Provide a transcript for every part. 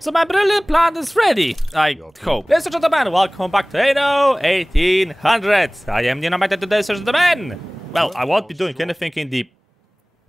So my brilliant plan is ready, I hope. Ladies and gentlemen, welcome back to Anno 1800. I am the Dynamite today, ladies and gentlemen. Well, I won't be doing anything in the...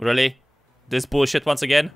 Really? This bullshit once again?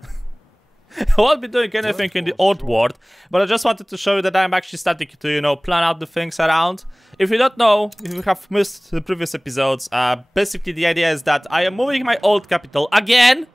I won't be doing anything in the old world, but I just wanted to show you that I'm actually starting to, you know, plan out the things around. If you don't know, if you have missed the previous episodes, uh, basically the idea is that I am moving my old capital again.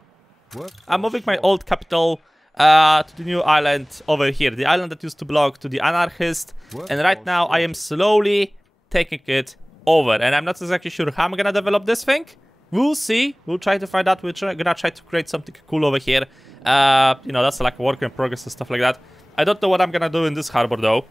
I'm moving my old capital uh, to the new island over here. The island that used to belong to the anarchist. And right now I am slowly taking it over. And I'm not exactly sure how I'm gonna develop this thing. We'll see. We'll try to find out. We're gonna try to create something cool over here. Uh, you know, that's like a work in progress and stuff like that. I don't know what I'm gonna do in this harbor though.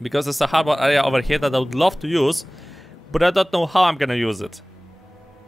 Because there's a harbor area over here that I would love to use. But I don't know how I'm gonna use it.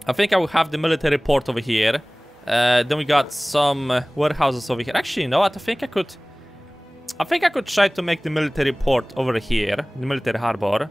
I think I will have the military port over here. Uh, then we got some uh, warehouses over here. Actually, you know what? I think I could... I think I could try to make the military port over here. The military harbor.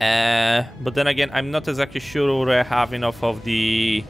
Uh, but then again, I'm not exactly sure I have enough of the...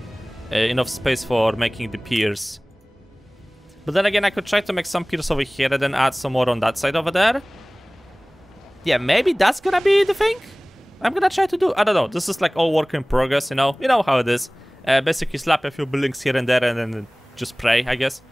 Uh, enough space for making the piers. But then again, I could try to make some piers over here and then add some more on that side over there. Yeah, maybe that's gonna be the thing. I'm gonna try to do. I don't know. This is like all work in progress, you know. You know how it is. Uh, basically slap a few buildings here and there and then just pray, I guess.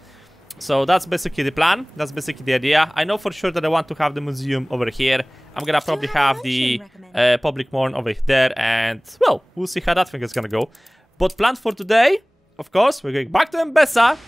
So that's basically the plan. That's basically the idea. I know for sure that I want to have the museum over here. I'm gonna probably have the uh, public morn over there and, well, we'll see how that thing is gonna go. But plan for today, of course, we're going back to Enbesa,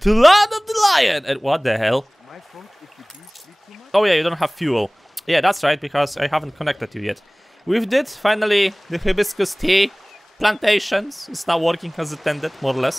to Land of the Lion! And what the hell? Oh yeah, you don't have fuel. Yeah, that's right, because I haven't connected you yet. We've did, finally, the hibiscus tea plantations. It's now working as intended, more or less.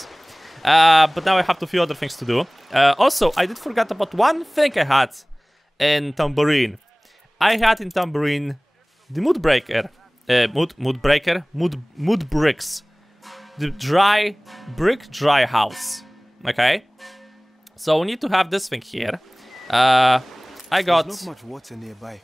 Uh, but now I have a few other things to do. Uh, also, I did forget about one thing I had in Tambourine. I had in Tambourine the mood breaker. Uh, mood, mood breaker? Mood, mood bricks. The dry, brick dry house. Okay? So we need to have this thing here. Uh, I got... There's not much water nearby.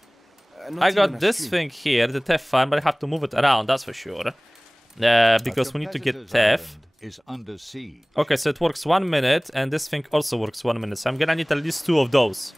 Uh, I got this stream. thing here, the Teff farm, but I have to move it around, that's for sure. Uh, because we need to get Teff. is under siege. Okay, so it works one minute, and this thing also works one minute. So I'm gonna need at least two of those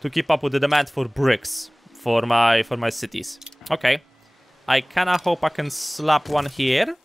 to keep up with the demand for bricks for my for my cities. Okay, I kinda hope I can slap one here.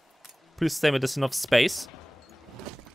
Please tell me there's enough space.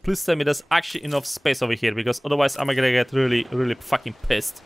Please tell me there's actually enough space over here, because otherwise I'm gonna get really, really fucking pissed.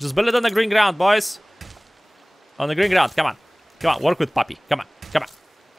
Just build it on the green ground, boys. On the green ground, come on. Come on, work with Puppy. Come on, come on,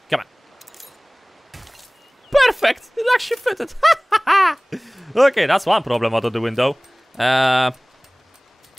come on. Perfect! It actually fitted. okay, that's one problem out of the window. Uh,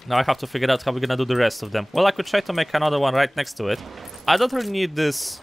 now I have to figure out how we're gonna do the rest of them. Well, I could try to make another one right next to it. I don't really need this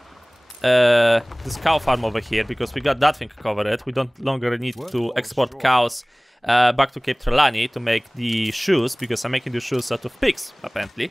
uh, this cow farm over here because we got that thing covered. We don't longer need to export cows uh, back to Cape Trelawney to make the shoes because I'm making the shoes out of pigs, apparently.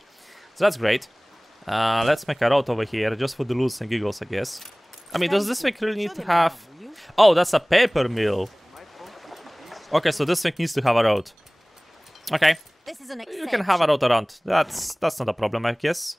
So that's great. Uh, let's make a road over here just for the loots and giggles, I guess. I mean, does this thing really need to have... Oh, that's a paper mill. Okay, so this thing needs to have a road. Okay, This is an you can have a road around. That's that's not a problem, I guess.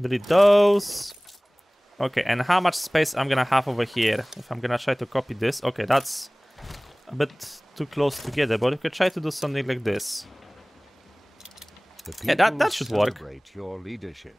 Delete those. Okay, and how much space I'm gonna have over here? If I'm gonna try to copy this. Okay, that's a bit too close together, but we could try to do something like this. Yeah, that- that should work. Your leadership.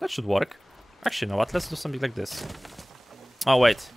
That should work. Actually, you know what? Let's do something like this. Oh, wait.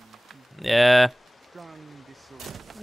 Yeah.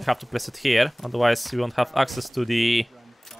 I have to place it here, otherwise we won't have access to the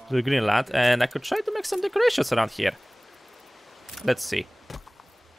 to the Greenland. And I could try to make some decorations around here. Let's see.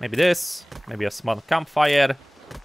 Maybe this, maybe a small campfire,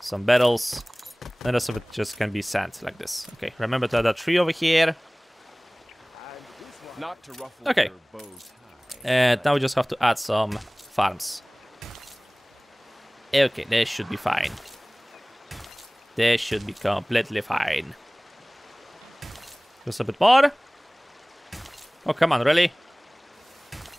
some barrels. And the rest of it just can be sand, like this. Okay, remember to add a tree over here. Not to ruffle Okay. And now we just have to add some farms. Okay, this should be fine. This should be completely fine. Just a bit more. Oh, come on, really?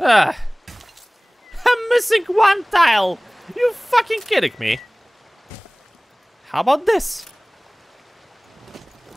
Ah. I'm missing one tile! You fucking kidding me? How about this?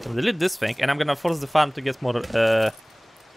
I'll delete this thing, and I'm gonna force the farm to get more, uh,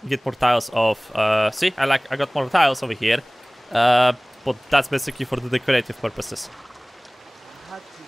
get more tiles of, uh, see, I like, I got more tiles over here, uh, but that's basically for the decorative purposes.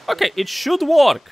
Okay, it should work.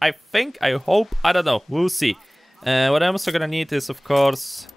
I think, I hope, I don't know, we'll see. Uh, what I'm also gonna need is, of course,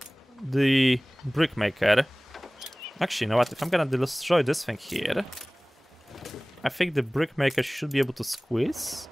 the brick maker. Actually, you know what? If I'm gonna destroy this thing here, I think the brick maker should be able to squeeze.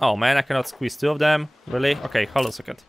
Oh man, I cannot squeeze two of them. Really? Okay, hold on a second.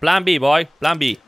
Plan B, boy. Plan B.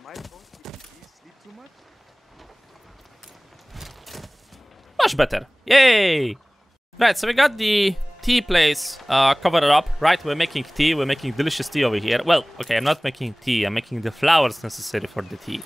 Much better. Yay! Right, so we got the tea place uh, covered up, right? We're making tea, we're making delicious tea over here. Well, okay, I'm not making tea, I'm making the flowers necessary for the tea.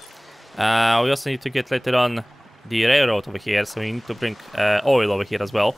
Uh, we also need to get later on the railroad over here, so we need to bring uh, oil over here as well.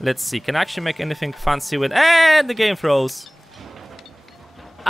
Let's see, can I actually make anything fancy with... And the game froze!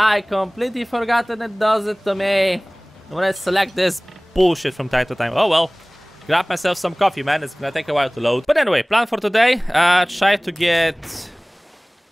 I completely forgot, forgotten it does it to me. When I select this bullshit from time to time. Oh well. Grab myself some coffee, man. It's gonna take a while to load. But anyway, plan for today. Uh, try to get...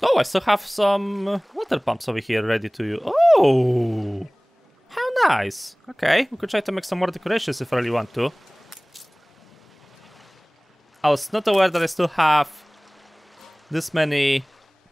Oh, I still have some water pumps over here ready to use. Oh! How nice. Okay, we could try to make some more decorations if I really want to. I was not aware that I still have this many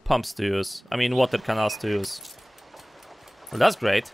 pumps to use. I mean, water canals to use. Well, that's great.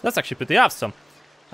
That's actually pretty awesome.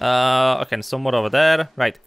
Uh, okay, some more over there. Right.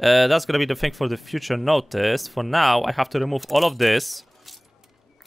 Uh, that's gonna be the thing for the future notice. For now, I have to remove all of this.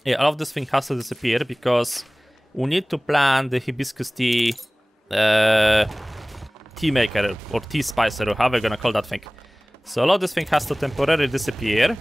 Yeah, all of this thing has to disappear because we need to plant the hibiscus tea uh, tea maker or tea spicer or however you're gonna call that thing. So a lot of this thing has to temporarily disappear.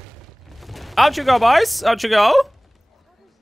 Out you go, boys! Out you go!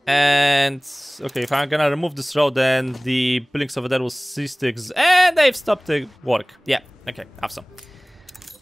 And okay, if I'm gonna remove this road, then the buildings over there will cease to exist. And they've stopped the work. Yeah, okay, awesome.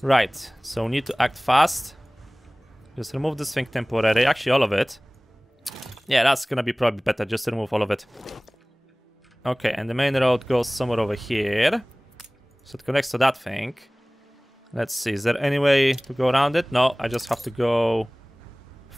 Right, so we need to act fast. Just remove this thing temporarily. Actually, all of it. Yeah, that's gonna be probably better. Just remove all of it. Okay, and the main road goes somewhere over here. So it connects to that thing. Let's see, is there any way to go around it? No, I just have to go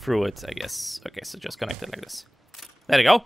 through it, I guess. Okay, so just connect it like this. There you go.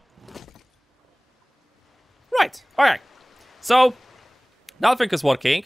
Right, alright. So, that thing is working.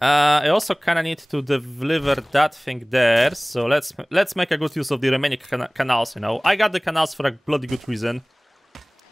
Uh, I also kind of need to deliver that thing there, so let's let's make a good use of the remaining cana canals, you know. I got the canals for a bloody good reason.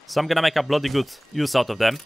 So I'm gonna make a bloody good use out of them.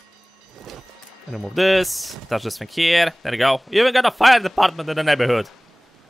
Remove this, touch this thing here, there you go. Even got a fire department in the neighborhood.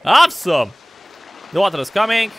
Awesome! The water is coming.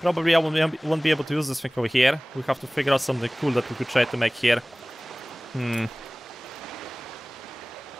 Probably I won't be, able to use this thing over here. We have to figure out something cool that we could try to make here. Hmm.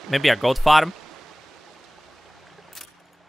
Maybe a goat farm?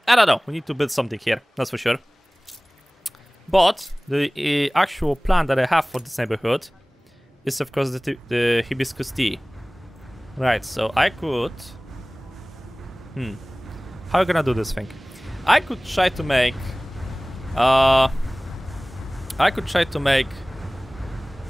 I don't know. We need to build something here, that's for sure. But the uh, actual plan that I have for this neighborhood is, of course, the, the hibiscus tea. Right, so I could... Hmm. How am I gonna do this thing? I could try to make... Uh... I could try to make...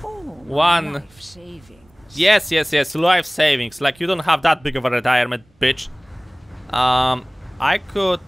One- life savings. Yes, yes, yes, life savings. Like, you don't have that big of a retirement, bitch. Um, I could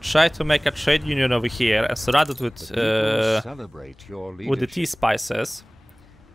try to make a trade union over here and surround it with, The uh, celebrate your leadership. with the tea spices.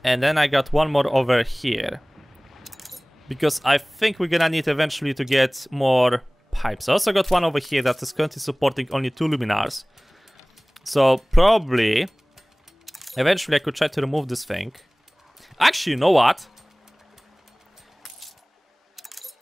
And then I got one more over here. Because I think we're gonna need eventually to get more pipes. I also got one over here that is currently supporting only two luminers. So probably, eventually I could try to remove this thing. Actually, you know what?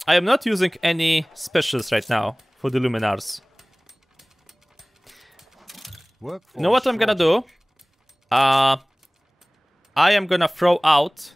I am not using any specials right now for the luminers. You know what I'm gonna do? Uh, I am gonna throw out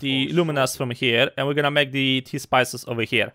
the luminous from here and we're gonna make the tea spices over here.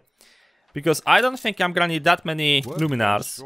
Because I don't think I'm gonna need that many luminers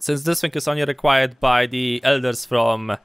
since this thing is only required by the elders from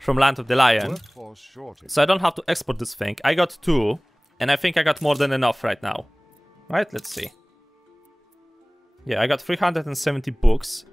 from Land of the Lion. So I don't have to export this thing. I got two and I think I got more than enough right now. Right, let's see. Yeah, I got 370 books.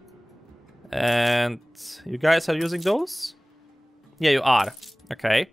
And you guys are using those? Yeah, you are. Okay.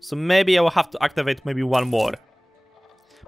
So maybe I will have to activate maybe one more.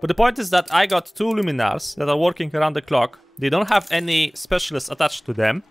But the point is that I got two luminers that are working around the clock. They don't have any specialists attached to them.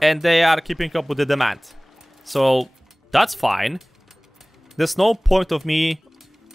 And they are keeping up with the demand. So that's fine. There's no point of me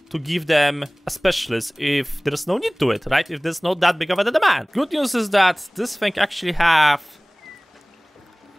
to give them a specialist if there's no need to it, right? If there's not that big of a demand. Good news is that this thing actually have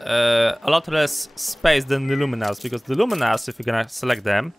uh, a lot less space than the luminers because the luminers, if you're gonna select them,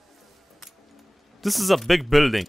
this is a big building.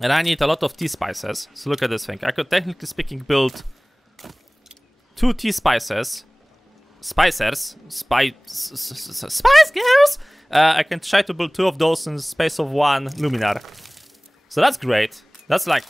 And I need a lot of tea spices. So look at this thing. I could technically speaking build two tea spices. Spicers. Spy... Spice girls! Uh, I can try to build two of those in space of one luminer. So that's great. That's like...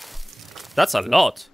That's a lot.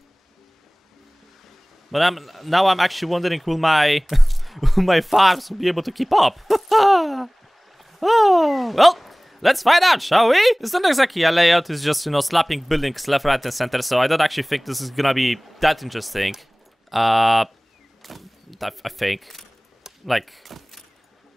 But I'm now I'm actually wondering will my will my farms be able to keep up. oh, well, let's find out, shall we? It's not exactly a layout, it's just, you know, slapping buildings left, right, and center, so I don't actually think this is gonna be that interesting. Uh, I, I think. Like,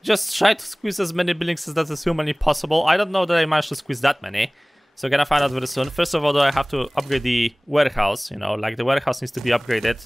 just try to squeeze as many buildings as that is humanly possible. I don't know that I managed to squeeze that many. So we're gonna find out very soon. First of all, though, I have to upgrade the warehouse, you know, like the warehouse needs to be upgraded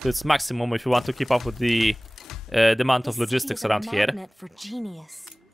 to its maximum if you want to keep up with the uh, demand of logistics around here.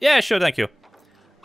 Yeah, sure, thank you.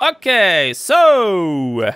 Okay, so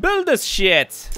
build this shit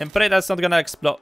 and pray that's not gonna explode.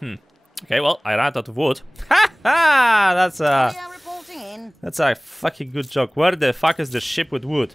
Hmm. Okay, well, I ran out of wood. Ha ha! That's a We are reporting in. that's a fucking good joke. Where the fuck is the ship with wood?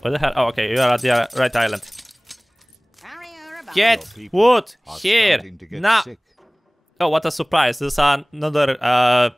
Where the hell? Oh, okay, you are at the uh, right island. Carrier about. Get wood here starting to get now. Oh, what a surprise! There's another uh,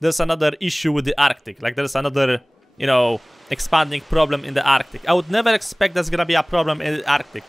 there's another issue with the Arctic. Like there's another, you know, expanding problem in the Arctic. I would never expect there's gonna be a problem in the Arctic.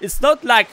It's not like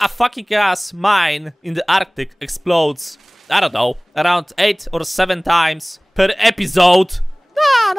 a fucking ass mine in the Arctic explodes. I don't know, around eight or seven times per episode. No,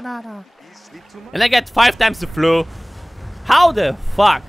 no, no. You sleep too much? And I get five times the flu. How the fuck?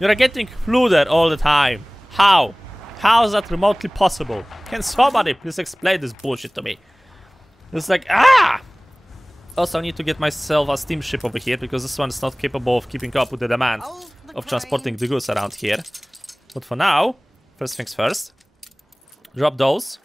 You're getting flu there all the time. How? How is that remotely possible? Can somebody please explain this bullshit to me? It's like, ah! Also, I need to get myself a steamship over here because this one is not capable of keeping up with the demand of transporting the goods around here. But for now, first things first, drop those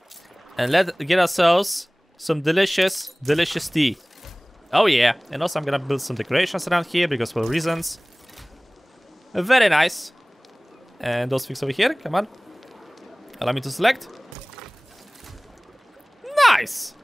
and let get ourselves some delicious, delicious tea. Oh yeah, and also I'm gonna build some decorations around here because for reasons. Very nice. And those things over here, come on. Allow me to select. Nice!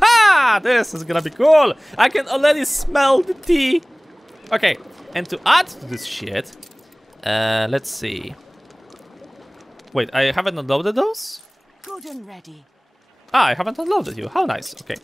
Ha! This is gonna be cool! I can already smell the tea! Okay, and to add to this shit, uh, let's see. Wait, I haven't unloaded those? Good and ready. Ah, I haven't unloaded you. How nice. Okay.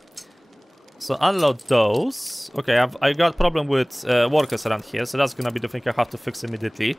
So unload those. Okay, I've I got problem with uh, workers around here, so that's gonna be the thing I have to fix immediately.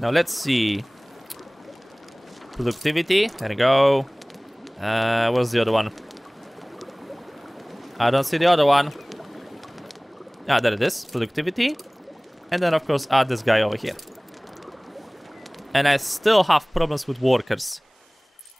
Now let's see. Productivity. There we go. Uh, where's the other one? I don't see the other one. Ah, there it is. Productivity. And then, of course, add this guy over here. And I still have problems with workers.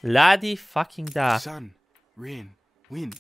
Laddie fucking da. Sun, rain, wind.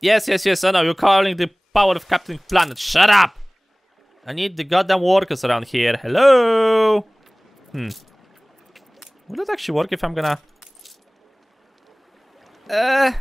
Yes, yes, yes, I know. You're calling the power of Captain Planet. Shut up! I need the goddamn workers around here. Hello? Hmm. Will it actually work if I'm gonna... Uh...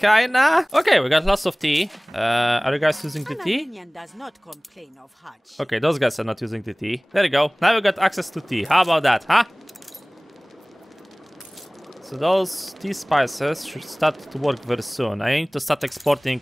Kinda? Okay, we got lots of tea. Uh, are you guys using the tea? Does not complain of Okay, those guys are not using the tea. There you go. Now we got access to tea. How about that, huh? So those tea spices should start to work very soon. I need to start exporting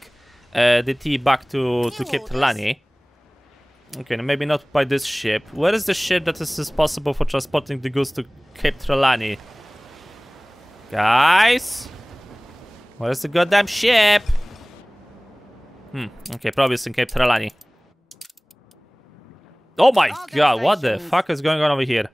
uh, the tea back to, to Cape Trelawney. Okay, maybe not by this ship. Where is the ship that is possible for transporting the goods to Cape Trelawney? Guys? Where's the goddamn ship? Hmm, okay, probably it's in Cape Trelawney. Oh my god, what the fuck is going on over here?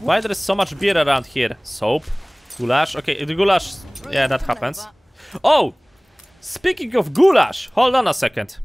Why there is so much beer around here? Soap? Goulash? Okay, the goulash... Yeah, that happens. Oh! Speaking of goulash, hold on a second.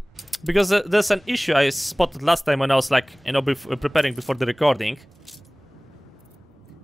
Because uh, there's an issue I spotted last time when I was like, you know, bef preparing before the recording.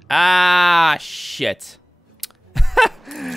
Ah, shit.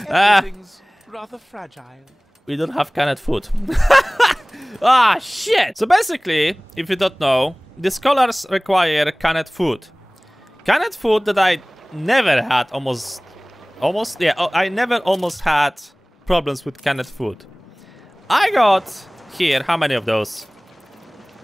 Ah. Everything's rather fragile. we don't have canned food. ah, shit! So basically, if you don't know, the scholars require canned food. Canned food that I never had almost... Almost? Yeah, oh, I never almost had problems with canned food. I got here, how many of those?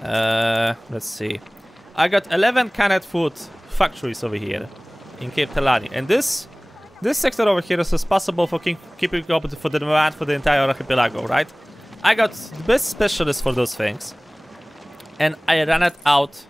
Uh, let's see. I got 11 canned food factories over here in Cape Trelawney. And this this sector over here is responsible for keep- keeping up for the demand for the entire archipelago, right? I got the best specialist for those things, and I ran it out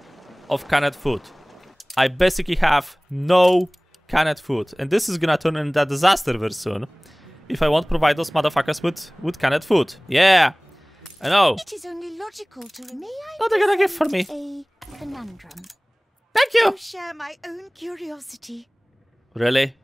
of canned food. I basically have no canned food, and this is gonna turn into a disaster very soon if I won't provide those motherfuckers with, with canned food. Yeah, I know. It is only logical to May I What are they gonna give for me? a conundrum? Thank you! To share my own curiosity. Really?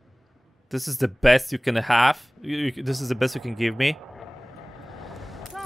This is the best you can have? You, you- this is the best you can give me?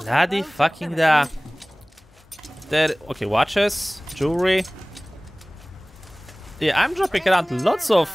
Bloody fucking da. There. Okay, watches, jewelry. Yeah, I'm dropping around lots of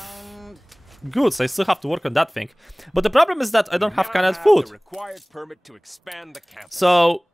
goods. I still have to work on that thing. But the problem is that I don't have have food. The required permit to expand the campus. So,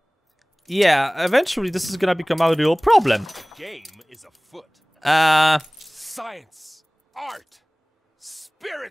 yeah, eventually this is gonna become a real problem. game is afoot. Uh, Science, art.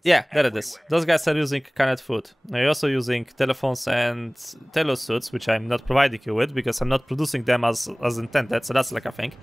Yeah, there it is. Those guys are using canned food. They're also using telephones and telesuits, which I'm not providing you with because I'm not producing them as as intended. So that's like a thing.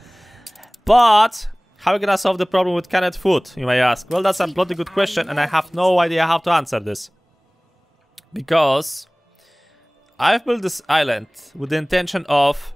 But how are we gonna solve the problem with canned food? You may ask. Well, that's a bloody good question, and I have no idea how to answer this. Because I've built this island with the intention of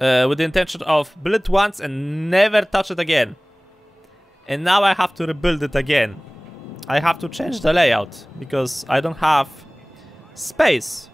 uh, with the intention of build it once and never touch it again. And now I have to rebuild it again. I have to change the layout because I don't have space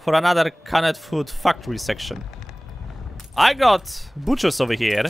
for another canned food factory section. I got butchers over here,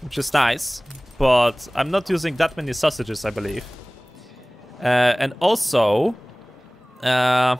which is nice, but I'm not using that many sausages, I believe. Uh, and also, uh,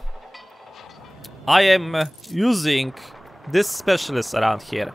I am using this specialist around here.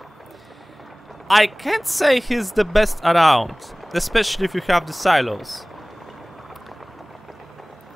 I can't say he's the best around, especially if you have the silos.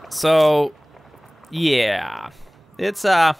So, yeah, it's a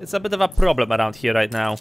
it's a bit of a problem around here right now.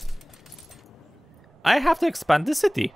I have to expand the city.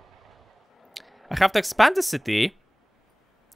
I have to expand the city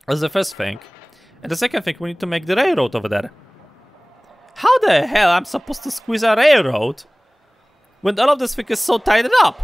as the first thing, and the second thing we need to make the railroad over there. How the hell I'm supposed to squeeze a railroad when all of this thing is so tied up?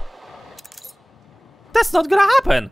That's not gonna happen.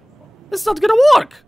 It's not gonna work.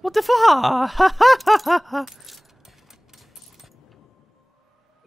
What the fuck?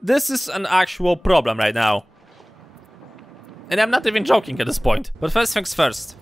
this is an actual problem right now. And I'm not even joking at this point. But first things first.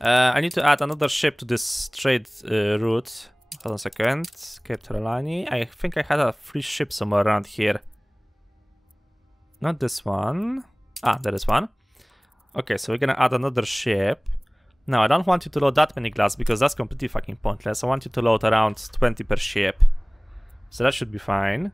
Uh, I need to add another ship to this trade uh, route. Hold on a second. Cape Trelawney. I think I had a free ship somewhere around here. Not this one. Ah, there is one. Okay, so we're gonna add another ship. Now, I don't want you to load that many glass because that's completely fucking pointless. I want you to load around 20 per ship. So that should be fine.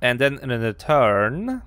And then in return...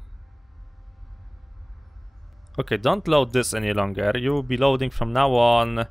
Okay, don't load this any longer. You will be loading from now on...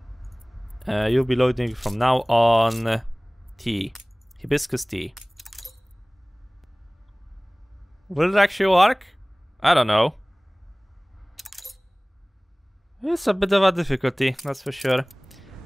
Uh, you'll be loading from now on... Tea. Hibiscus tea. Will it actually work? I don't know. It's a bit of a difficulty, that's for sure.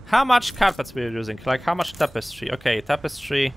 How much carpets we're using? Like, how much tapestry? Okay, tapestry.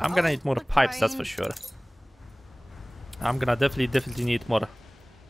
I'm gonna need more pipes, that's for sure. I'm gonna definitely, definitely need more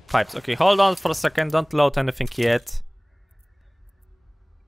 pipes. Okay, hold on for a second, don't load anything yet.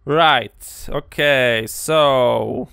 Right, okay, so...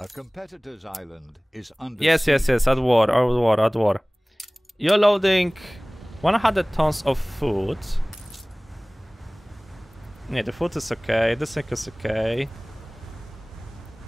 A competitor's island is under Yes, yes, yes, at war, at war, at war. You're loading 100 tons of food. Yeah, the food is okay, the sink is okay.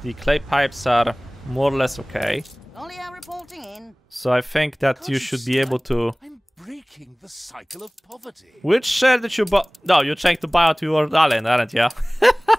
The clay pipes are more or less okay. Olio reporting in. So I think that you should be able to... I'm breaking the cycle of poverty. Which share did you buy? No, you're trying to buy out your island, aren't you?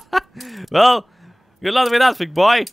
well, good luck with that big boy.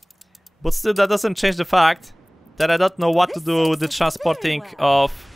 But still, that doesn't change the fact that I don't know what to do with the transporting well. of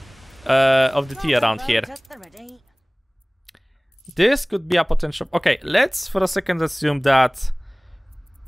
uh, of the tea around here. At the ready. This could be a potential. Okay, let's for a second assume that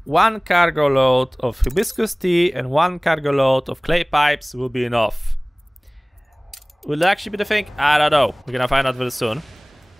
one cargo load of hibiscus tea and one cargo load of clay pipes will be enough. Will it actually be the thing? I don't know. We're gonna find out very soon.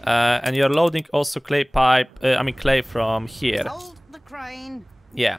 Uh, and you're loading also clay pipe. Uh, I mean clay from here. Hold the crane. Yeah.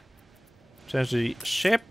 Change the ship.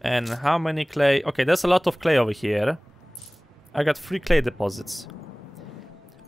And how many clay? Okay, there's a lot of clay over here. I got three clay deposits.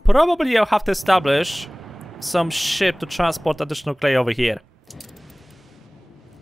Probably I'll have to establish some ship to transport additional clay over here.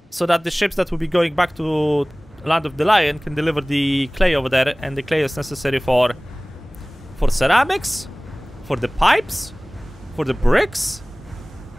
So that the ships that will be going back to Land of the Lion can deliver the clay over there, and the clay is necessary for for ceramics, for the pipes, for the bricks,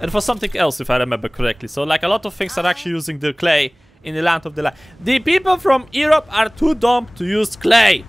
and for something else, if I remember correctly. So, like, a lot of things are uh-huh. actually using the clay in the Land of the light. The people from Europe are too dumb to use clay.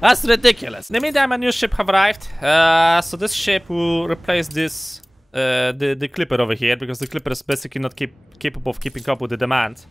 That's ridiculous. In the meantime, a new ship have arrived. Uh, so this ship will replace this, uh, the, the Clipper over here, because the Clipper is basically not keep, capable of keeping up with the demand.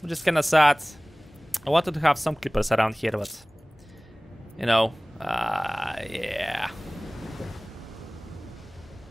Which is kinda sad. I wanted to have some Clippers around here, but... You know, uh, yeah.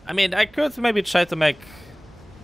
I mean, I could maybe try to make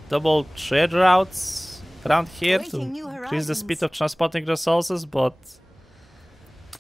double trade routes around here to increase the speed of transporting resources, but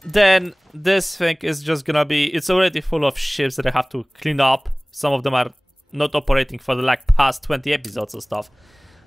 then this thing is just gonna be it's already full of ships that I have to clean up. Some of them are not operating for the like past 20 episodes or stuff.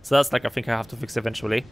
So that's like I think I have to fix eventually.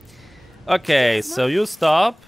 Okay, so you stop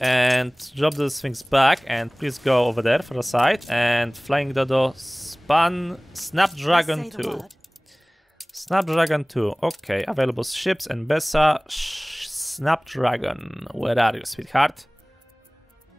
and drop those things back and please go over there for a side and flying dodo span snapdragon 2 word. Snapdragon 2 okay available ships Enbesa snapdragon. Where are you sweetheart?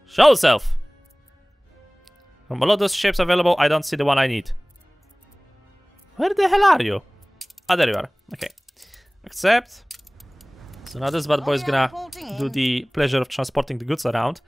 Show yourself! From all of those ships available i don't see the one i need. Where the hell are you? Ah there you are. Okay. Accept. So now this bad boy is gonna do the pleasure of transporting the goods around.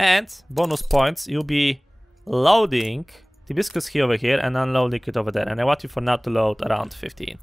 And bonus points, you'll be loading Hibiscus here over here and unloading it over there. And I want you for now to load around 15.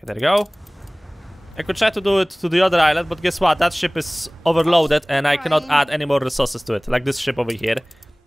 Okay, there you go. I could try to do it to the other island, but guess what? That ship is overloaded and I cannot add any more resources to it, like this ship over here.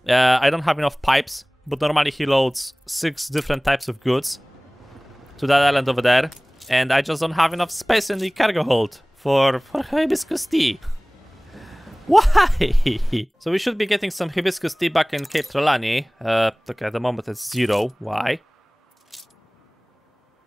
Uh, I don't have enough pipes, but normally he loads six different types of goods to that island over there. And I just don't have enough space in the cargo hold for, for hibiscus tea. Why? so we should be getting some hibiscus tea back in Cape Trelawney. Uh, okay, at the moment it's zero. Why?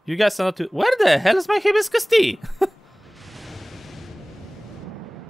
You guys are not too... Where the hell is my hibiscus tea?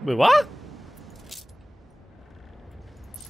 Wait, what?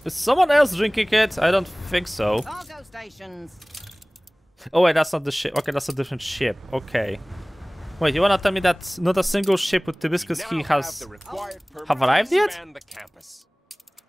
Is someone else drinking it? I don't think so. Cargo stations. Oh wait, that's not the ship. Okay, that's a different ship. Okay. Wait, you wanna tell me that not a single ship with hibiscus Now he have has... the oh. have arrived yet? expand the campus.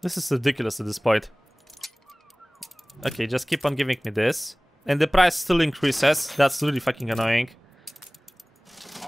This is ridiculous at this point. Okay, just keep on giving me this. And the price still increases. That's really fucking annoying.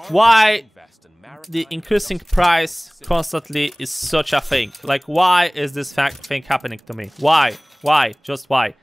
Why Invest in maritime the increasing price constantly is such a thing. Like, why is this fact thing happening to me? Why? Why? Just why?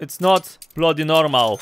It's not bloody normal.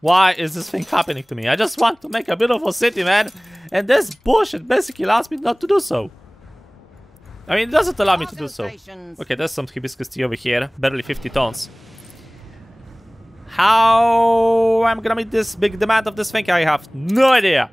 Why is this thing happening to me? I just want to make a beautiful city, man. And this bullshit basically allows me not to do so. I mean, it doesn't allow me to do so. Okay, there's some hibiscus tea over here. Barely 50 tons. How I'm gonna meet this big demand of this thing? I have no idea.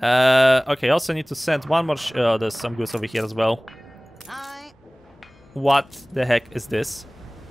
Uh, okay, also need to send one more. Uh, there's some goods over here as well. Aye. What the heck is this?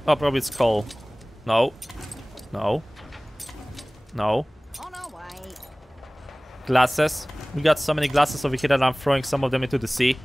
Oh, probably it's coal. No. No. No. Glasses. We got so many glasses over here that I'm throwing some of them into the sea.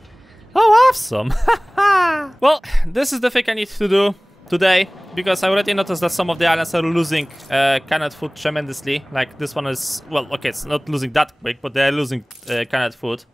Oh, awesome. well, this is the thing I need to do today because I already noticed that some of the islands are losing uh, canned food tremendously. Like this one is, well, okay, it's not losing that quick, but they're losing uh, canned food.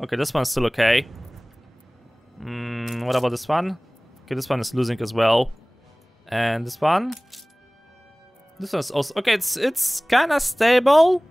Okay, this one's still okay. Mm, what about this one? Okay, this one is losing as well. And this one? This one's also okay. It's it's kind of stable,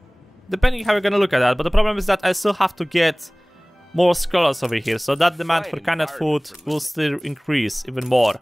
depending how you're gonna look at that. But the problem is that I still have to get more scholars over here, so that demand for canned food will still increase even more.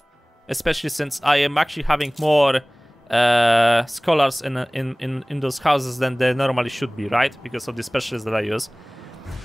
Especially since I am actually having more uh, scholars in, in in in those houses than they normally should be, right? Because of the specialists that I use.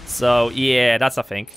So yeah, that's a thing.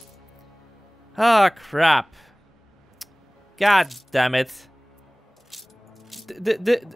Ah, crap. God damn it.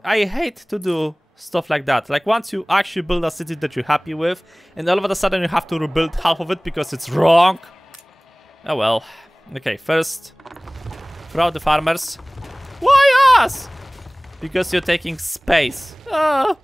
I hate to do stuff like that. Like once you actually build a city that you're happy with, and all of a sudden you have to rebuild half of it because it's wrong. Oh well. Okay, first, throw out the farmers. Us? Because you're taking space. Ah.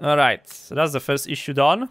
Alright, so that's the first issue done.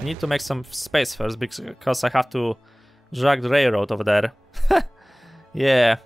I need to make some space first because I have to drag the railroad over there. yeah.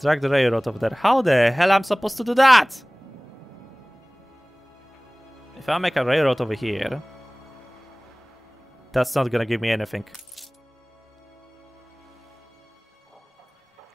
Drag the railroad over there. How the hell am I'm supposed to do that? if I make a railroad over here, that's not gonna give me anything.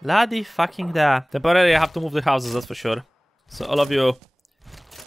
Laddie fucking da. Temporarily I have to move the houses, that's for sure. So all of you...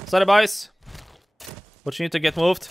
Sorry boys! But you need to get moved.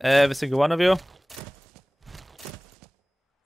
Every single one of you.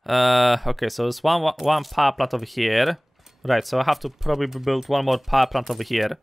Uh, okay, so there's one, one power plant over here. Right, so I have to probably build one more power plant over here.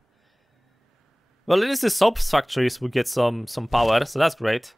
Well, at least the soaps factories will get some, some power, so that's great.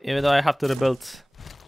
Even though I have to rebuild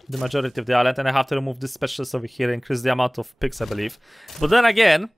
the majority of the island, and I have to remove these specials over here, increase the amount of pigs, I believe. But then again,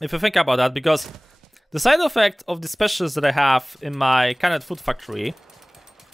if you think about that, because the side effect of the specials that I have in my canned food factory,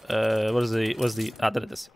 uh, what is the, what's the, ah, there it is.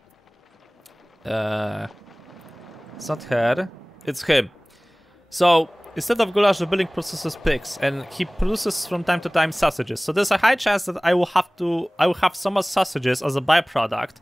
Uh, it's not her, it's him. So, instead of goulash, the building processes pigs, and he produces from time to time sausages. So there's a high chance that I will have to, I will have so much sausages as a byproduct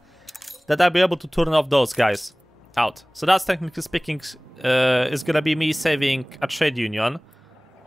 that I'll be able to turn off those guys out. So that's technically speaking, uh, is gonna be me saving a trade union.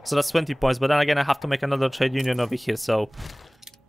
So that's 20 points, but then again I have to make another trade union over here, so...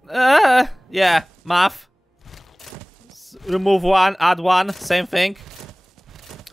Uh, yeah, math. Remove one, add one, same thing.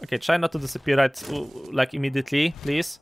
Okay, try not to disappear right, uh, like immediately, please.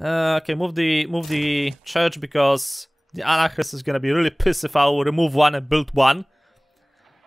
Uh, okay, move the move the church because the anarchist is gonna be really pissed if I will remove one and build one.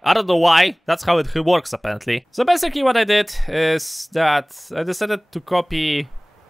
I don't know why, that's how it works apparently. So basically what I did is that I decided to copy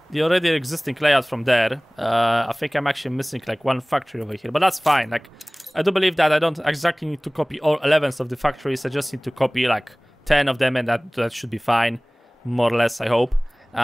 the already existing layout from there. Uh, I think I'm actually missing like one factory over here, but that's fine. Like, I do believe that I don't exactly need to copy all 11 of the factories. I just need to copy like 10 of them and that, that should be fine. More or less, I hope. Uh,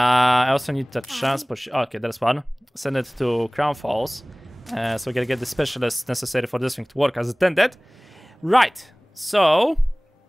I also need the transport... Oh, okay, there's one. Send it to Crown Falls. Uh, so we gotta get the specialists necessary for this thing to work as intended. Right, so...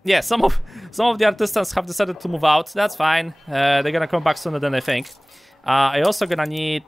Yeah, some of some of the artisans have decided to move out. That's fine. Uh, they're gonna come back sooner than I think. Uh, I also gonna need...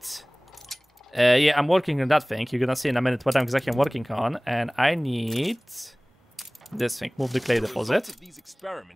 Uh, yeah, I'm working on that thing. You're gonna see in a minute what I'm exactly working on. And I need... This thing, move the clay deposit.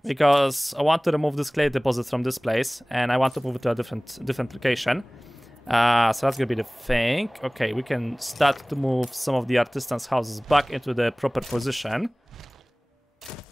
Because I want to remove this clay deposit from this place. And I want to move it to a different, different location. Uh, so that's gonna be the thing. Okay, we can start to move some of the artisans' houses back into the proper position.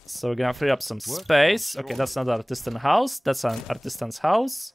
So we're gonna free up some space. Okay, that's not an artisan house. That's an artisan's house.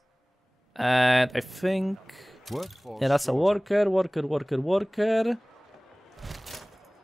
And I think... Yeah, that's a worker, worker, worker, worker.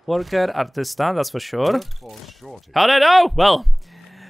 Worker, artisan, that's for sure. How do I know? Well,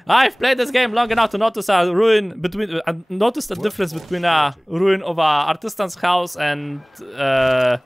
I've played this game long enough to notice a ruin between... Uh, notice the difference between a ruin of a artisan's house and uh,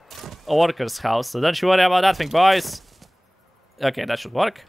a worker's house. So don't you worry about that thing, boys. Okay, that should work.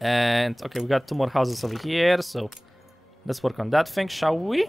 And, okay, we got two more houses over here, so let's work on that thing, shall we?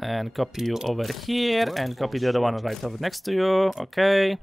And copy you over here, and copy the other one right over next to you, okay.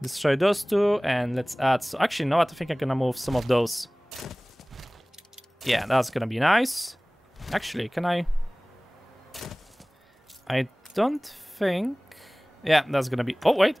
Destroy those two, and let's add... So actually, no, I think I'm gonna move some of those. Yeah, that's gonna be nice. Actually, can I... I don't think... Yeah, that's gonna be... Oh, wait.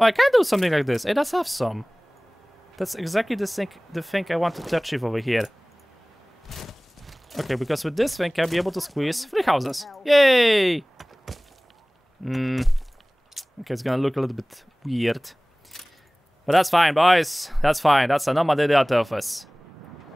Oh, I can do something like this. It does have some. That's exactly the thing, the thing I wanted to achieve over here. Okay, because with this thing, I'll be able to squeeze three houses. Yay! Hmm. Okay, it's gonna look a little bit weird. But that's fine, boys. That's fine. That's a normal day out of us.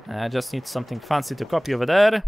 I just need something fancy to copy over there.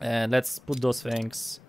And let's put those things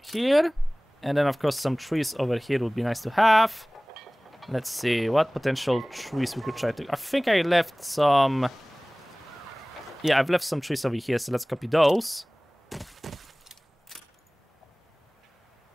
here. And then, of course, some trees over here would be nice to have. Let's see, what potential trees we could try to... I think I left some... Yeah, I've left some trees over here, so let's copy those.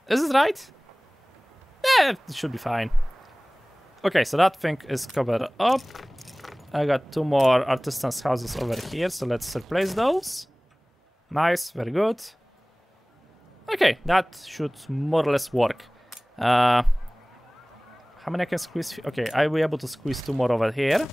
Is it right? Yeah, it should be fine. Okay, so that thing is covered up. I got two more artisans' houses over here, so let's replace those. Nice, very good. Okay, that should more or less work. Uh, how many I can squeeze? Okay, I will be able to squeeze two more over here.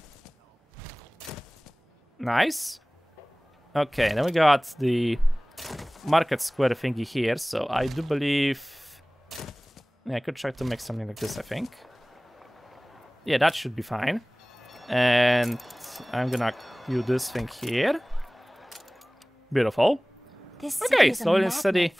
Nice. Okay, then we got the market square thingy here, so I do believe... Yeah, I could try to make something like this, I think. Yeah, that should be fine. And I'm gonna do this thing here. Beautiful. This Okay, city is a slowly and steady.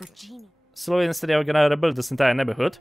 slowly and steady, we're gonna rebuild this entire neighborhood.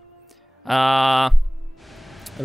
Uh,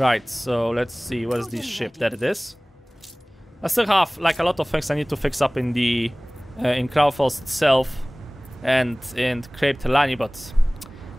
right, so let's see, what is the ship? There it is. I still have, like, a lot of things I need to fix up in the, uh, in Crown Falls itself and in Cape Trelawney, but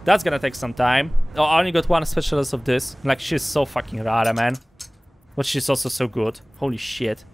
that's gonna take some time. Oh, I only got one specialist of this. Like, she's so fucking rare, man. But she's also so good. Holy shit.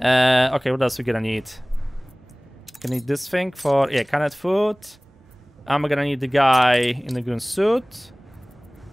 Uh, okay, what else we gonna need? Gonna need this thing for, yeah, canned food. I'm gonna need the guy in the green suit.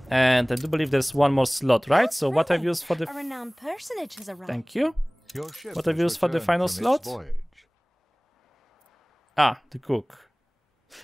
And I do believe there's one more slot, right? So what I've used for the... Renowned personage has arrived. Thank you. Your ship What have you used for the final slot? Ah, the cook.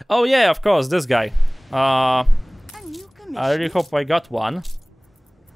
Oh yeah, of course, this guy. Uh, A new commission. I really hope I got one.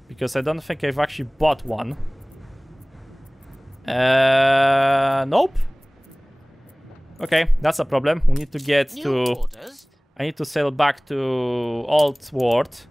Because I don't think I've actually bought one. Uh, nope. Okay, that's a problem. We need to get New to... orders. I need to sail back to Old World.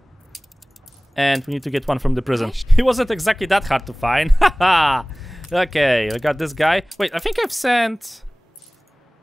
And we need to get one from the prison. He wasn't exactly that hard to find. Okay, I got this guy. Wait, I think I've sent...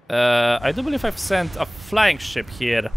Uh, I do believe I've sent a flying ship here.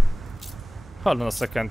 Hold on a second.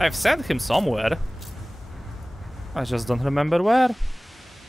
I've sent him somewhere. I just don't remember where.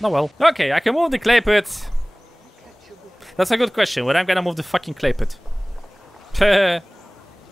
No well. Okay, I can move the clay pit. That's a good question. Where I'm gonna move the fucking clay pit?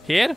Here?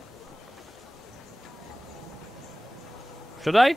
Should I?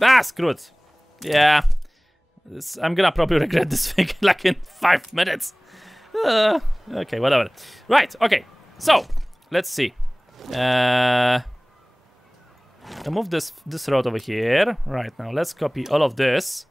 Ah, screw it. Yeah. This, I'm gonna probably regret this thing like in five minutes. Uh, okay, whatever. Right, okay. So, let's see. Uh, I move this this road over here. Right now, let's copy all of this.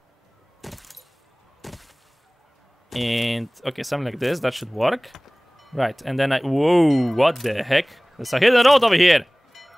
And okay, something like this. That should work. Right, and then I. Whoa! What the heck? There's a hidden road over here.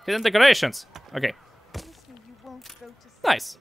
Hidden decorations. Okay, You won't go to sleep. Nice.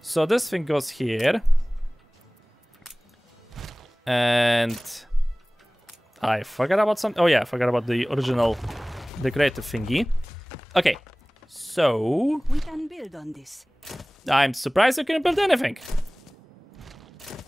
So this thing goes here. And I forgot about some. Oh yeah, I forgot about the original decorative thingy. Okay, so We can build on this. I'm surprised you can build anything.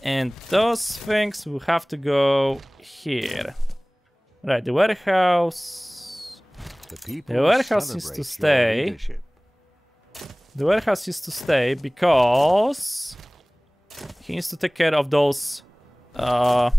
And those things will have to go here. Right, the warehouse. The The warehouse needs to stay. leadership. The warehouse used to stay because he needs to take care of those uh,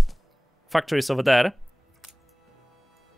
factories over there.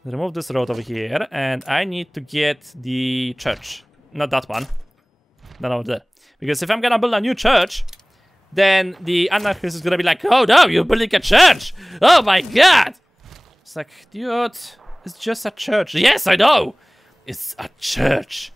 Remove this road over here, and I need to get the church. Not that one. That over there. Because if I'm gonna build a new church, then the anarchist is gonna be like, oh no, you're building a church! Oh my god! It's like, dude, it's just a church. Yes, I know! It's a church.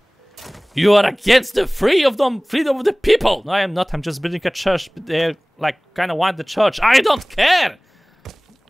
You are against the free of them, freedom of the people. No, I am not. I'm just building a church. They like kind of want the church. I don't care.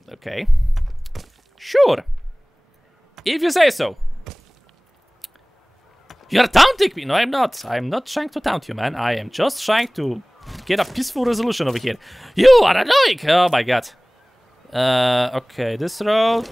Okay. Sure. If you say so. You're taunting me. No, I'm not. I'm not trying to taunt you, man. I am just trying to get a peaceful resolution over here. You are annoying. Oh my god. Uh, okay, this road.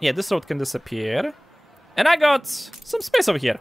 Yeah, this road can disappear. And I got some space over here.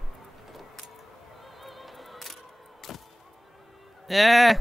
Yeah,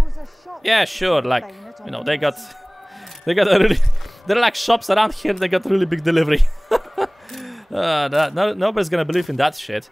yeah, sure. Like, you know, they got, they got a really, they're like shops around here. They got really big delivery. uh, that, no, nobody's gonna believe in that shit.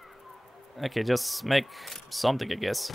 Okay, just make something, I guess.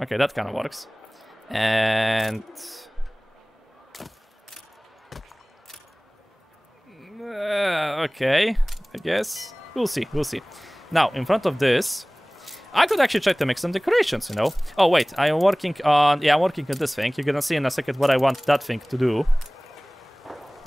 Okay, that kind of works. And Uh, okay, I guess. We'll see, we'll see. Now, in front of this, I could actually try to make some decorations, you know? Oh, wait, I am working on... Yeah, I'm working on this thing. You're gonna see in a second what I want that thing to do.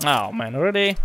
Oh, man, really?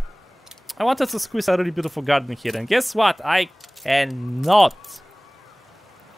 I wanted to squeeze a really beautiful garden here, and guess what? I cannot.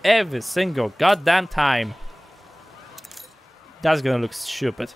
Every single goddamn time. That's gonna look stupid.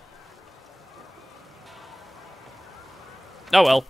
Oh well.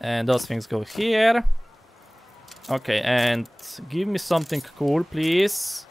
And those things go here. Okay, and give me something cool, please.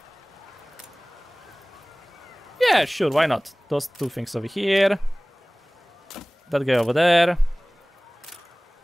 Yeah, sure, why not? Those two things over here. That guy over there.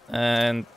And...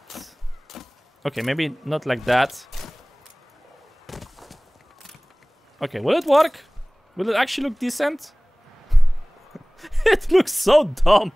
Okay, maybe not like that. Okay, will it work? Will it actually look decent? it looks so dumb.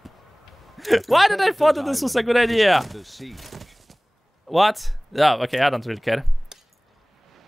Why did I thought that this was a good idea? What? Oh, okay, I don't really care.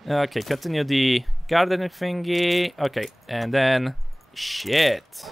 Okay, continue the gardening thingy. Okay, and then... Shit.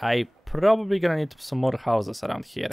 I probably gonna need some more houses around here.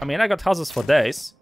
I mean, I got houses for days.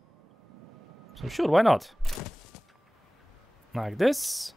So sure, why not? Like this.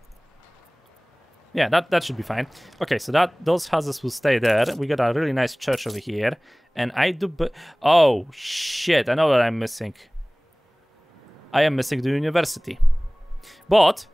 Yeah, that, that should be fine. Okay, so that those houses will stay there. We got a really nice church over here. And I do... Oh, shit. I know what I'm missing. I am missing the university. But,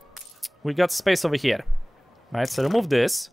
we got space over here. Right, so remove this.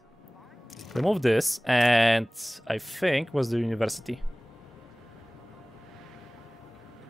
Remove this. And I think was the university.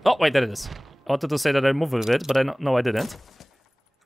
Oh, wait, there it is. I wanted to say that I removed it, but I no I didn't.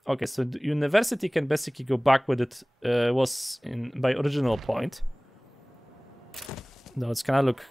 Okay, so the university can basically go back with it uh, was in by original point. No, it's gonna look,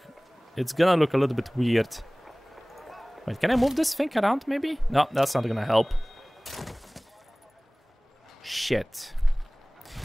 it's gonna look a little bit weird. Wait, can I move this thing around maybe? No, that's not gonna help. Shit.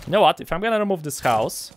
You know what? If I'm gonna remove this house,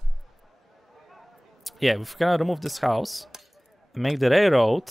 yeah, if we're gonna remove this house, make the railroad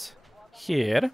here.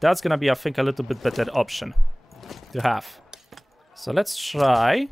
That's gonna be, I think, a little bit better option to have. So let's try.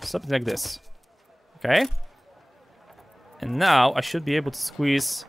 Something like this. Okay. And now I should be able to squeeze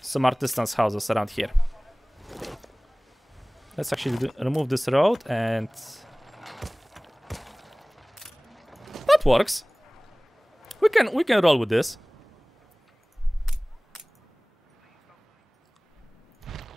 some artisans houses around here. Let's actually remove this road and... That works. We can we can roll with this.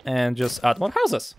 And just add more houses.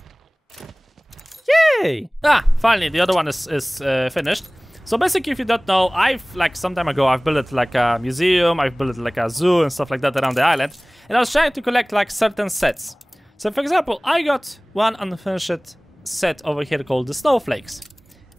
Yay! Ah, finally, the other one is, is uh, finished. So basically, if you don't know, I've, like, some time ago, I've built, like, a museum, I've built, like, a zoo and stuff like that around the island. And I was trying to collect, like, certain sets. So, for example, I got one unfinished set over here called the Snowflakes.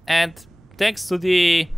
And thanks to the...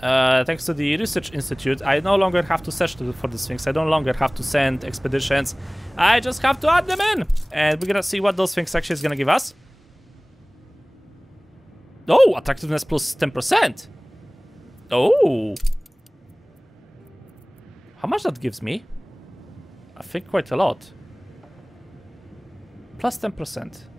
Uh, thanks to the Research Institute, I no longer have to search for these things. I no longer have to send expeditions. I just have to add them in. And we're gonna see what those things actually is gonna give us. Oh, attractiveness plus 10%. Oh. How much that gives me? I think quite a lot. Plus 10%.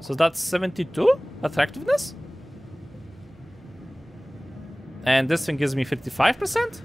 So that's 72 attractiveness? And this thing gives me 55%?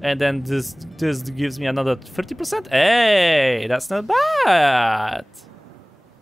And then this this gives me another 30%? Hey, that's not bad.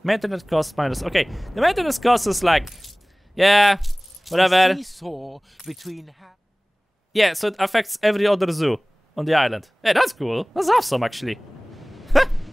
Maintenance cost minus... Okay, the maintenance cost is like... Yeah, whatever. Between Yeah, so it affects every other zoo on the island. Hey, that's cool. That's awesome, actually.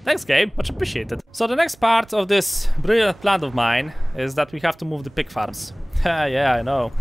Thanks, game. Much appreciated. So the next part of this brilliant plan of mine is that we have to move the pig farms. yeah, I know.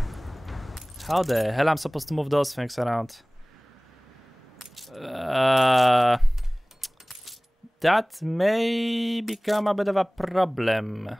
How the hell I'm supposed to move those things around? Uh, that may become a bit of a problem.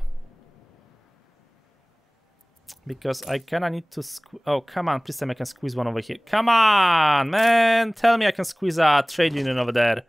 Because I kinda need to Oh, come on, please tell me I can squeeze one over here. Come on, man! Tell me I can squeeze a trade union over there.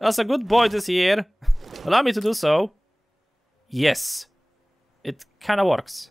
That's a good boy this year. Allow me to do so. Yes. It kinda works.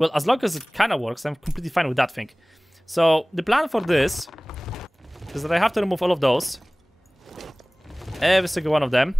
Well, as long as it kinda works, I'm completely fine with that thing. So, the plan for this is that I have to remove all of those. Every single one of them.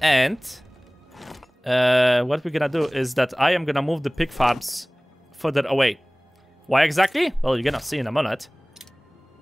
And uh, what we're gonna do is that I am gonna move the pig farms further away. Why exactly? Well, you're gonna see in a minute.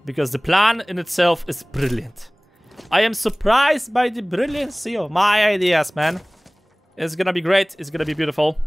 Because the plan in itself is brilliant. I am surprised by the brilliancy of my ideas, man. It's gonna be great. It's gonna be beautiful.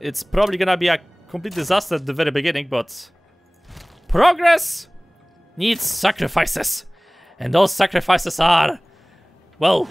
It's probably gonna be a complete disaster at the very beginning, but progress needs sacrifices. And those sacrifices are, well,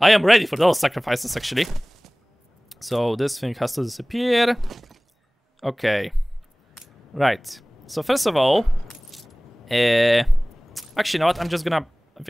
I am ready for those sacrifices, actually. So this thing has to disappear. Okay. Right. So first of all, uh, actually, you know what? I'm just gonna,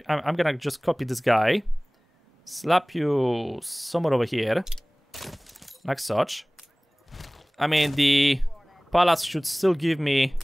I'm, gonna just copy this guy, slap you somewhere over here, like such. I mean, the palace should still give me.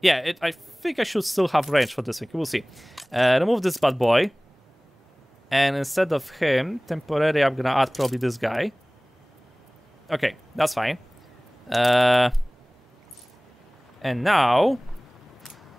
Yeah, it. I think I should still have range for this thing. We'll see. Uh, remove this bad boy. And instead of him, temporarily, I'm gonna add probably this guy. Okay, that's fine. Uh, and now,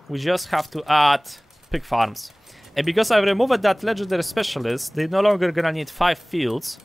we just have to add pig farms. And because I've removed that legendary specialist, they're no longer gonna need five fields.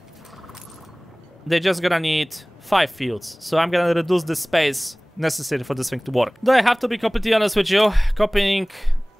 They're just gonna need five fields. So I'm gonna reduce the space necessary for this thing to work. Though I have to be completely honest with you, copying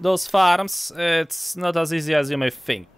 those farms, it's not as easy as you may think.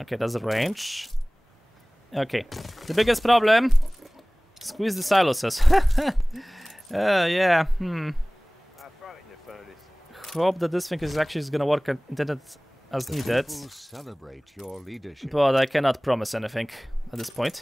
Okay, that's the range. Okay, the biggest problem, squeeze the silos. uh, yeah, hmm. I throw it in the furnace. Hope that this thing is actually gonna work intended as needed. Celebrate your leadership. But I cannot promise anything at this point.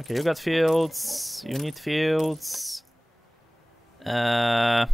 Okay, you got fields. You need fields. Uh,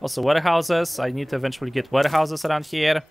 also warehouses. I need to eventually get warehouses around here.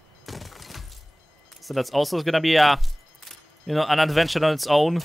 So that's also gonna be a, you know, an adventure on its own.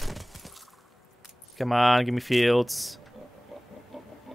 Come on, give me fields.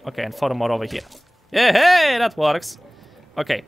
Okay, and four more over here. Yeah, hey, that works. Okay,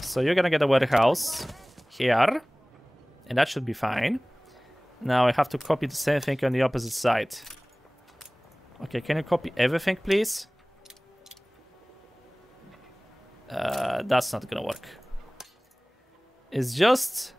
so you're gonna get a warehouse here. And that should be fine. Now I have to copy the same thing on the opposite side. Okay, can you copy everything, please? Uh, that's not gonna work. It's just...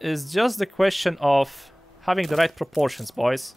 It's just the question of having the right proportions, boys.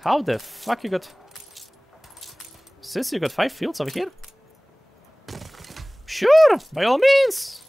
How the fuck you got... Sis, you got five fields over here? Sure, by all means.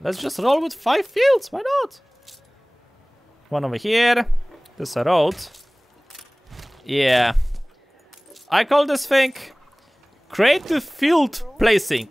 Let's just roll with five fields, why not? One over here. This is a road. Yeah. I call this thing creative field placing.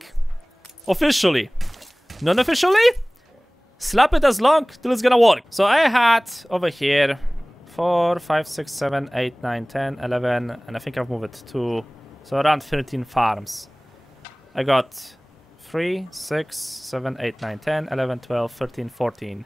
Officially. Non-officially? Slap it as long till it's gonna work. So I had over here 4, 5, 6, 7, 8, 9, 10, 11, and I think I've moved it to so around 13 farms. I got 3, 6, 7, 8, 9, 10, 11, 12, 13, 14.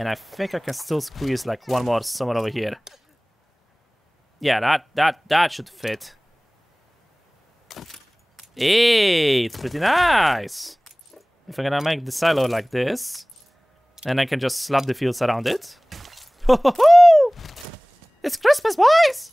And I think I can still squeeze like one more somewhere over here. Yeah, that that that should fit. Hey, it's pretty nice. If I'm gonna make the silo like this, and I can just slap the fields around it. Ho ho ho! It's Christmas, boys!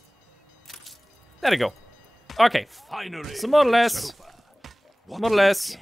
There we go. Okay, Finally. so more or less, more or less,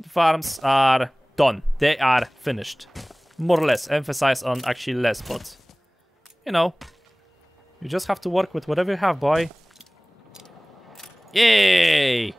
the farms are done. They are finished. More or less. Emphasize on actually less, but you know, you just have to work with whatever you have, boy. Yay!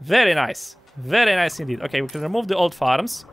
Very nice. Very nice indeed. Okay, we can remove the old farms.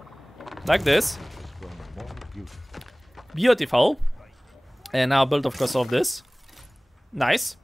Like this. Beautiful. And now build, of course, of this. Nice.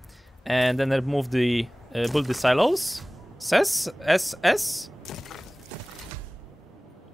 And then remove the... Uh, build the silos. Says SS.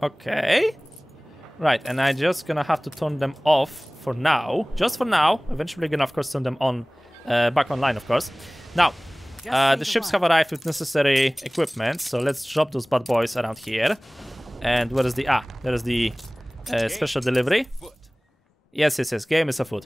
Okay. Right, and I'm just gonna have to turn them off for now. Just for now. Eventually gonna, of course, turn them on. Uh, back online, of course. Now, uh, the ships have arrived with necessary equipment, so let's drop those bad boys around here. And where is the... Ah, there is the uh, special delivery. Yes, yes, yes, game is afoot.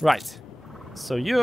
Right. So you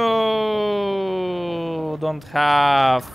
don't have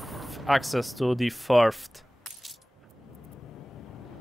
access to the fourth.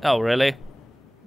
Oh, really?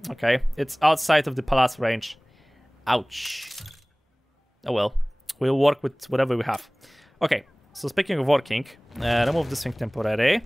Okay, it's outside of the palace range. Ouch. Oh well, we'll work with whatever we have. Okay, so speaking of working, uh, remove this thing temporary.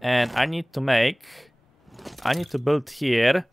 And I need to make... I need to build here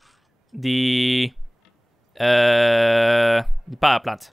the... Uh, the power plant.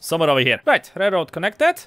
Somewhere over here. Right, railroad connected.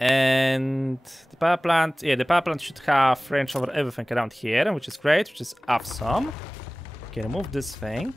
And the power plant, yeah, the power plant should have range over everything around here, which is great, which is awesome. Okay, remove this thing.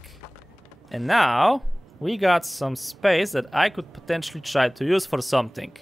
And now we got some space that I could potentially try to use for something.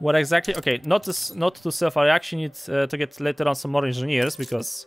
What exactly? Okay, not to, not to self. I actually need uh, to get later on some more engineers because,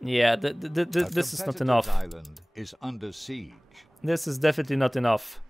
yeah, th th th th this is not enough. island is under siege. This is definitely not enough.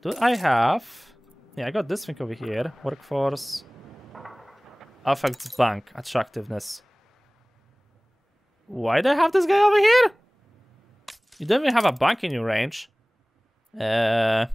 Do I have? Yeah, I got this thing over here. Workforce. Affects bank. Attractiveness. Why do I have this guy over here? You don't even have a bank in your range. Uh.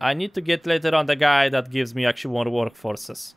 I need to get later on the guy that gives me actually more workforces.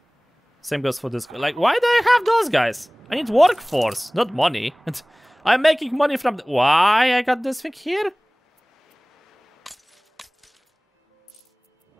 Same goes for this. Like, why do I have those guys? I need workforce, not money. I'm making money from... The why I got this thing here?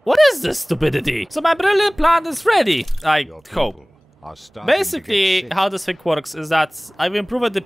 What is this stupidity? So my brilliant plan is ready. I hope. people are starting to get Basically, how this thing works is that I've improved the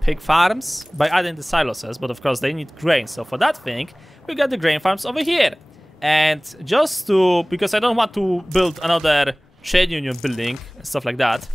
pig farms by adding the silos, but of course they need grain. So for that thing, we got the grain farms over here. And just to, because I don't want to build another trade union building and stuff like that,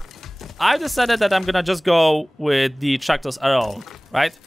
I decided that I'm gonna just go with the tractors alone, right?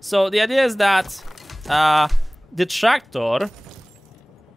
So the idea is that uh, the tractor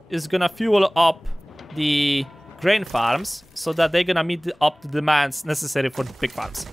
is gonna fuel up the grain farms so that they're gonna meet up the demands necessary for the pig farms.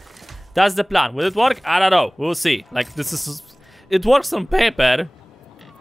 That's the plan. Will it work? I don't know. We'll see. Like this is, it works on paper.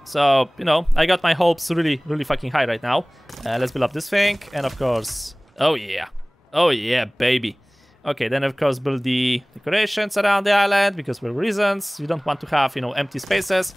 So you know, I got my hopes really, really fucking high right now. Uh, let's build up this thing, and of course, oh yeah, oh yeah, baby. Okay, then of course build the decorations around the island because for reasons we don't want to have you know empty spaces.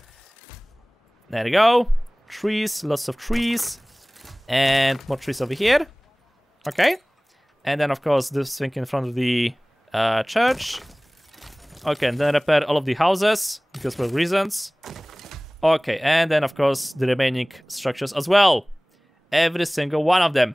There you go. Trees, lots of trees. And more trees over here. Okay. And then, of course, this thing in front of the uh, church. Okay, and then repair all of the houses, because for reasons. Okay, and then, of course, the remaining structures as well. Every single one of them.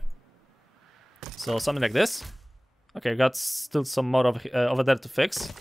So, something like this. Okay, got still some more of, uh, over there to fix.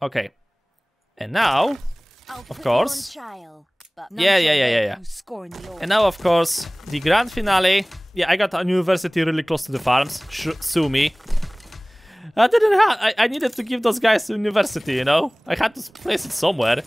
Okay. And now, Of course. On trial, but Yeah, none yeah, yeah, yeah, yeah. you scorn the. And now, of course, the grand finale. Yeah, I got a university really close to the farms. Sh sue me. I didn't have. I, I needed to give those guys to university, you know? I had to place it somewhere.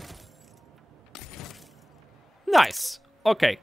Nice. Okay.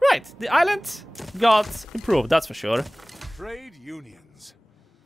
Right, the island got improved, that's for sure. Trade unions.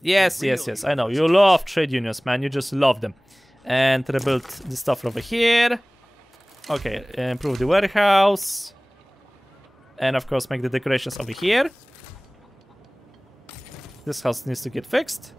Yes, yes, yes, I know. You love trade unions, man. You just love them. And rebuild the stuff over here. Okay, improve the warehouse. And of course, make the decorations over here. This house needs to get fixed.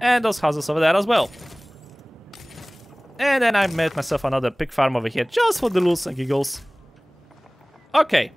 And those houses over there as well. And then I made myself another pig farm over here just for the lulz and giggles. Okay.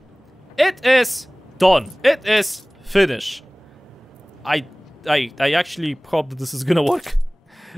It is done. It is finished. I I I actually hope that this is gonna work.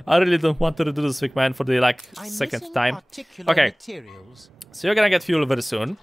I really don't want to do this thing, man, for the like second time. Okay. Materials. So you're gonna get fuel very soon.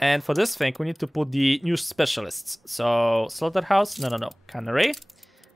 And for this thing, we need to put the new specialists. So slaughterhouse, no, no, no, cannery.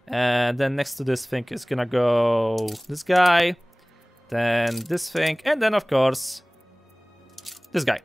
And then next to this thing is gonna go this guy. Then this thing, and then of course this guy.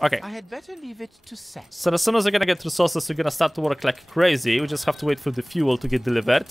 Okay. I had better leave it to set. So as soon as we're gonna get resources, we're gonna start to work like crazy. We just have to wait for the fuel to get delivered.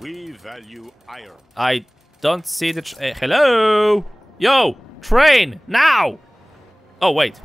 We value iron. I don't see the. Eh, hello, yo, train now. Oh wait,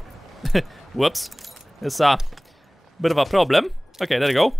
whoops. It's a bit of a problem. Okay, there you go.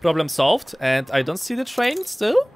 Problem solved, and I don't see the train still.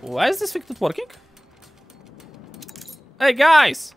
Why is this thing not working? Hey guys,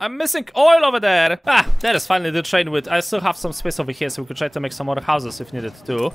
I'm missing oil over there. Ah, there is finally the train with. I still have some space over here, so we could try to make some more houses if needed to.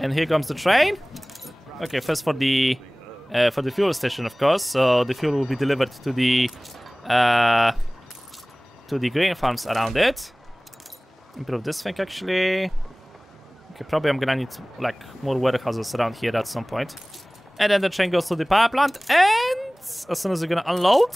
And here comes the train. Okay, first for the uh, for the fuel station, of course. So the fuel will be delivered to the uh, to the grain farms around it. Improve this thing actually. Okay, probably I'm gonna need like more warehouses around here at some point. And then the train goes to the power plant, and as soon as you're gonna unload,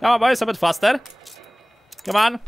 come on, boys, a bit faster. Come on.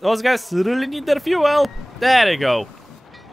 Those guys really need their fuel. There you go.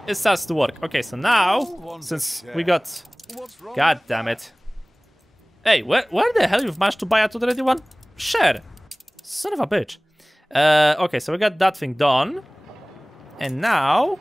It starts to work. Okay, so now, since we got... God damn it. Hey, where, where the hell you've managed to buy a 231? Share. Son of a bitch. Uh, okay, so we got that thing done. And now,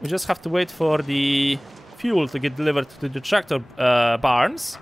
we just have to wait for the fuel to get delivered to the tractor uh, barns.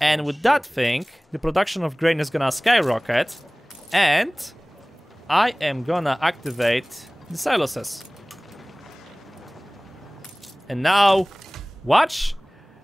And with that thing, the production of grain is gonna skyrocket. And I am gonna activate the silos. And now, watch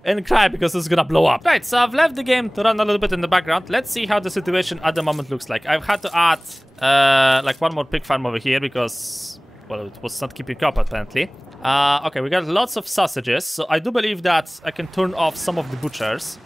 and cry because it's gonna blow up. Right, so I've left the game to run a little bit in the background. Let's see how the situation at the moment looks like. I've had to add uh, like one more pig farm over here because, well, it was not keeping up apparently. Uh, okay, we got lots of sausages, so I do believe that I can turn off some of the butchers.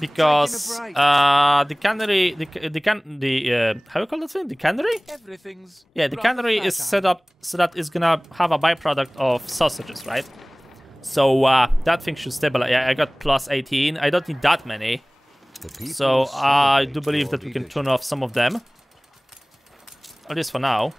Because uh, the cannery, the the can the uh, how you call that thing? The cannery? Everything's. Yeah, the rather cannery is set up so that it's gonna have a byproduct of sausages, right? So uh, that thing should stabilize. Yeah, I got plus 18. I don't need that many. The people So I do believe that we can turn off some of them. At least for now.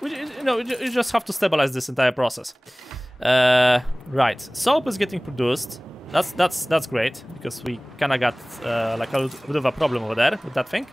We, you know, you you just have to stabilize this entire process. Uh, right, soap is getting produced. That's that's that's great because we kind of got uh, like a bit of a problem over there with that thing.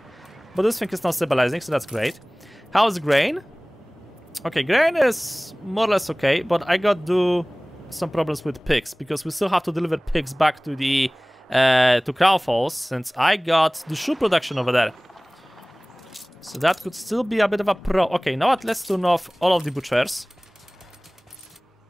But this thing is now stabilizing, so that's great. How's grain? Okay, grain is more or less okay, but I got do some problems with pigs because we still have to deliver pigs back to the uh, to Crown Falls since I got the shoe production over there. So that could still be a bit of a pro. Okay, now? Let's turn off all of the butchers.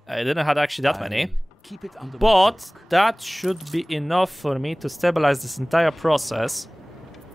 I didn't have actually that many. Keep it under But that should be enough for me to stabilize this entire process.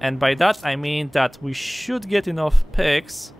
And by that I mean that we should get enough pigs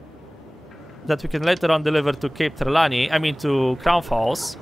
that we can later on deliver to Cape Trelawney, I mean to Crown Falls,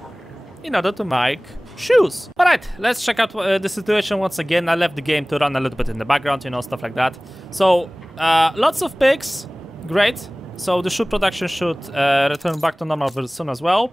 in order to make shoes. Alright, let's check out uh, the situation once again. I left the game to run a little bit in the background, you know, stuff like that. So, uh, lots of pigs, great. So the shoe production should uh, return back to normal very soon as well.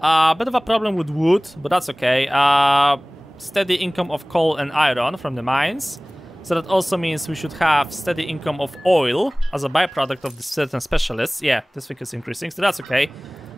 A uh, bit of a problem with wood, but that's okay. Uh, steady income of coal and iron from the mines. So that also means we should have steady income of oil as a byproduct of the certain specialists. Yeah, this thing is increasing, so that's okay.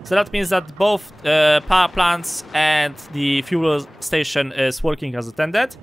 So that means that both uh, power plants and the fuel station is working as intended.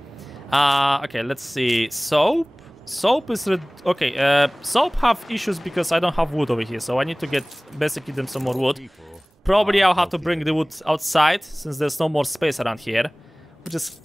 Uh, okay, let's see. Soap. Soap is okay. Uh, soap have issues because I don't have wood over here, so I need to get basically them some more wood. People Probably I'll have to bring the wood outside since there's no more space around here, which is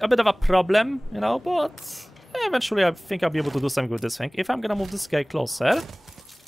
a bit of a problem, you know. But eventually, I think I'll be able to do something with this thing. If I'm gonna move this guy closer,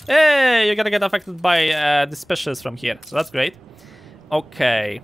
hey, you're gonna get affected by uh, the specialists from here, so that's great. Okay.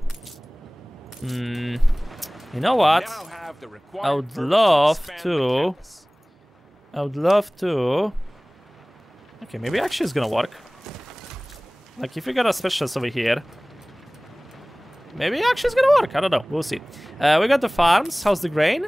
Hmm. You know what? Now have the required I would love to- I would love to. Okay, maybe actually it's gonna work. Like if we got a specialist over here, maybe actually it's gonna work. I don't know. We'll see. Uh, we got the farms. How's the grain?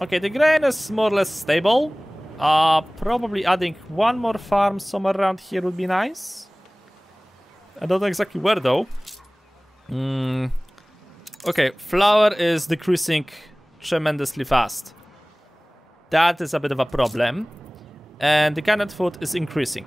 Okay, the grain is more or less stable. Uh, probably adding one more farm somewhere around here would be nice. I don't know exactly where though. Hmm. Okay, flour is decreasing tremendously fast. That is a bit of a problem. And the canned food is increasing.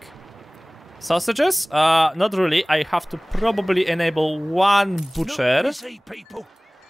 Sausages? Uh, not really. I have to probably enable one butcher.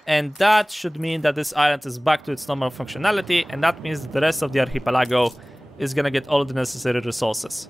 And that should mean that this island is back to its normal functionality. And that means that the rest of the archipelago is gonna get all the necessary resources.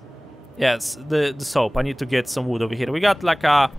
Yes, the, the soap. I need to get some wood over here. We got like a...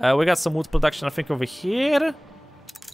Uh, we got some wood production, I think, over here.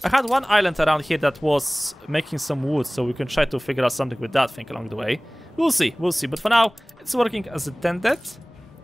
I had one island around here that was making some wood, so we can try to figure out something with that thing along the way. We'll see, we'll see. But for now, it's working as intended.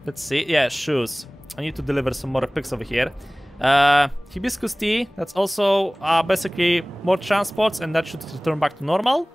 Let's see. Yeah, shoes. I need to deliver some more picks over here. Uh, hibiscus tea. That's also uh, basically more transports, and that should return back to normal.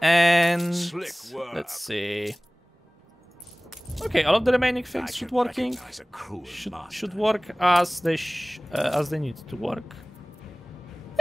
And let's see. Okay, all of the remaining things should working recognize a cruel should should work as they sh uh, as they need to work.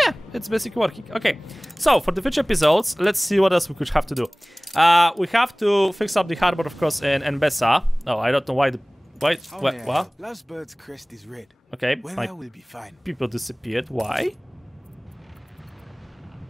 Yeah, it's basically working. Okay, so for the future episodes, let's see what else we could have to do. Uh, we have to fix up the harbor, of course, in Enbesa. Oh, I don't know why the why Oh, what yeah. what? Last bird's crest is red. Okay, Well, my will be fine. people disappeared. Why?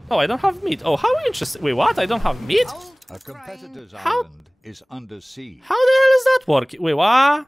Oh, I don't have meat. Oh, how interesting. Wait, what? I don't have meat? A competitor's How- island is under siege. How the hell is that working? Wait, what?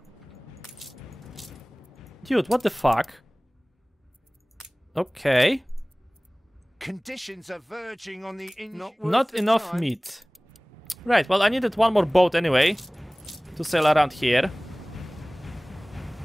Dude, what the fuck? Okay. Conditions are verging on the. Not Not enough time. meat. Right, well, I needed one more boat anyway to sail around here.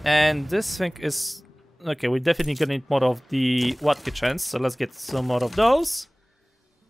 And this thing is... Okay, we definitely gonna need more of the what kitchens, so let's get some more of those.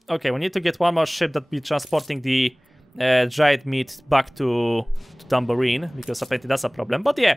Okay, we need to get one more ship that be transporting the uh, dried meat back to, to Tambourine, because apparently that's a problem. But yeah,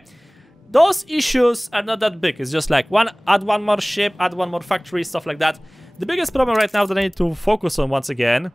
those issues are not that big. It's just like one add one more ship, add one more factory, stuff like that. The biggest problem right now that I need to focus on once again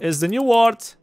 is the new world.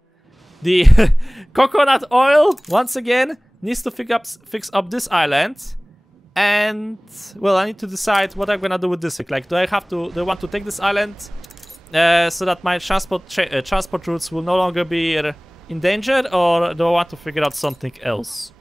The coconut oil once again needs to fix up fix up this island. And well, I need to decide what I'm gonna do with this. Like, do I have to? Do I want to take this island uh, so that my transport uh, transport routes will no longer be in danger, or do I want to figure out something else?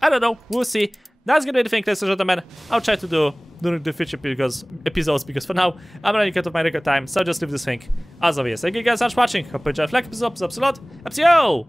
I don't know. We'll see. That's gonna be the thing, ladies and gentlemen. I'll try to do during the future because episodes because for now I'm running out of my record time, so just leave this thing as obvious. Thank you guys so much for watching. Hope you enjoyed. Like, episode, episode, episode, episode,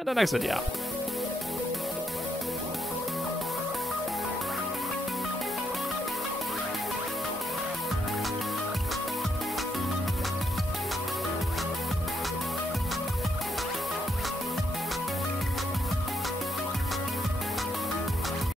in the next video.